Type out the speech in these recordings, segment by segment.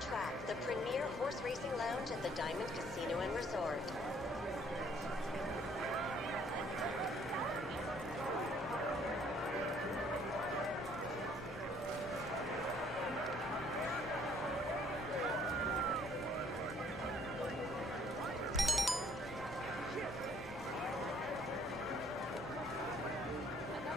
Track, the premier horse racing lounge at the Diamond Casino and Resort.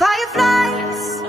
Fireflies,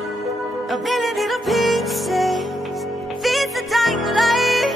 a million little pieces, feeds the dying light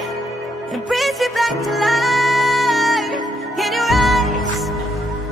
and brings me back to life. In your eyes,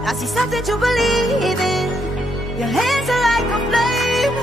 I see something to believe in. Your hands are like a flame,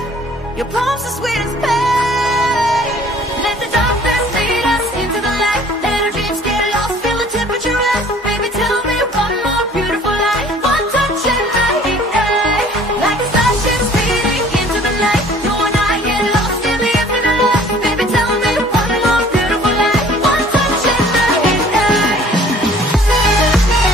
your palms are sweet as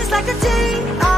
is like a daylight,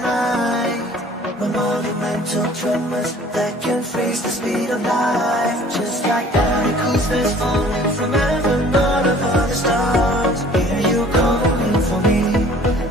tonight. My monumental tremors that can face the speed of light. Just like particles that's falling from heaven, out of the stars. Hear you calling for me.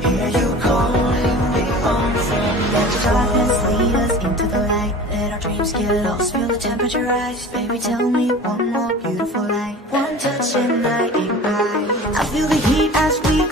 Hear you calling me on from Let the darkness lead us into the light. Let our dreams get lost, feel the temperature rise. Baby, tell me one more beautiful light One touch and I ignite. I feel the heat as we